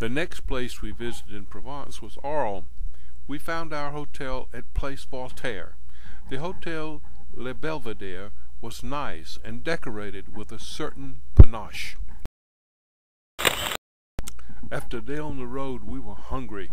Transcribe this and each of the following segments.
The next place we visited in Provence was Arles. We found our hotel at Place Voltaire. The Hotel Le Belvedere was nice and decorated with a certain panache. After a day on the road, we were hungry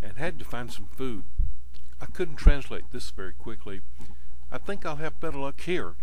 and had to find some food. I couldn't translate this very quickly. I think I'll have better luck here.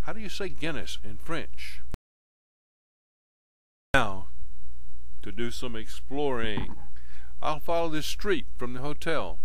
How do you say Guinness in French? Now, to do some exploring, I'll follow this street from the hotel.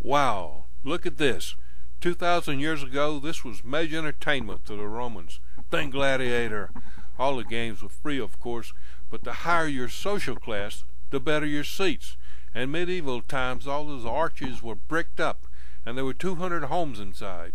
Wow, look at this. 2,000 years ago, this was major entertainment to the Romans. Think gladiator. All the games were free, of course, but the higher your social class, the better your seats. In medieval times, all those arches were bricked up, and there were 200 homes inside.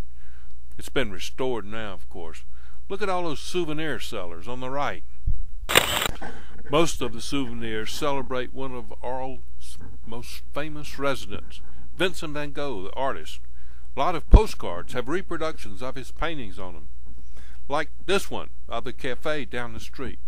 It's been restored now, of course. Look at all those souvenir sellers on the right. Most of the souvenirs celebrate one of Arles' most famous residents, Vincent van Gogh, the artist. A lot of postcards have reproductions of his paintings on them, like this one of the cafe down the street,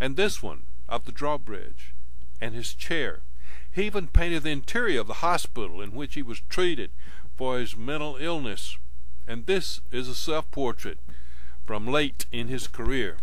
and this one of the drawbridge, and his chair. He even painted the interior of the hospital in which he was treated for his mental illness, and this is a self-portrait from late in his career.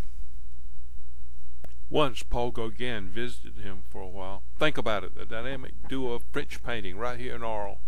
Once Paul Gauguin visited him for a while. Think about it, the dynamic duo of French painting right here in Arles.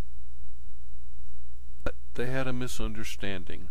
But they had a misunderstanding.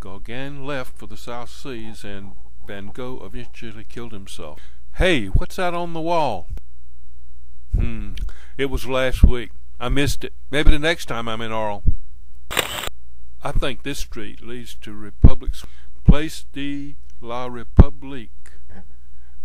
Gauguin left for the South Seas and Van Gogh eventually killed himself. Hey, what's that on the wall? Hmm, it was last week. I missed it. Maybe the next time I'm in Arles. I think this street leads to Republic's Place de la République.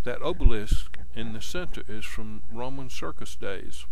That obelisk in the center is from Roman circus days.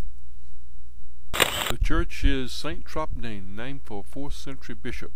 The church is Saint Trophime, named for a 4th century bishop.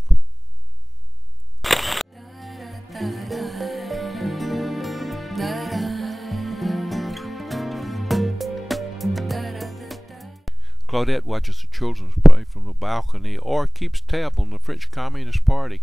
Claudette watches the children's play from the balcony or keeps tab on the French Communist Party.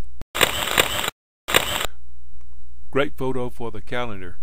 Great photo for the calendar.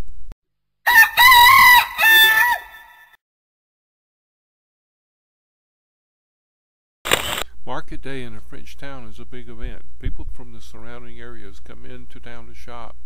Market day in a French town is a big event. People from the surrounding areas come into town to shop.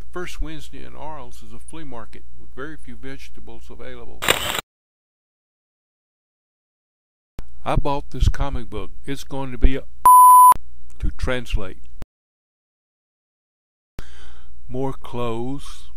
The first Wednesday in Arles is a flea market with very few vegetables available. I bought this comic book. It's going to be a to translate. More clothes.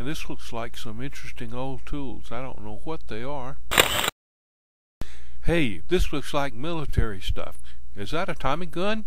And this looks like some interesting old tools. I don't know what they are. Hey, this looks like military stuff. Is that a Tommy gun?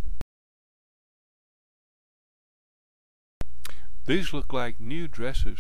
These look like new dresses.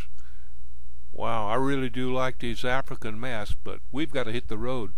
Wow, I really do like these African masks, but we've got to hit the road.